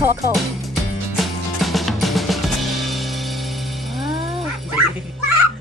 扣啊扣！哇！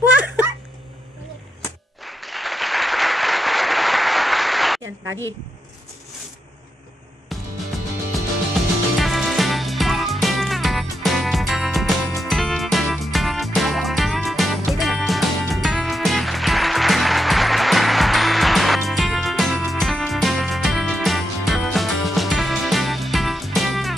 哇！哪里？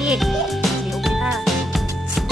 ที่เดี๋ยวปีห้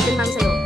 เป็นบางสยอง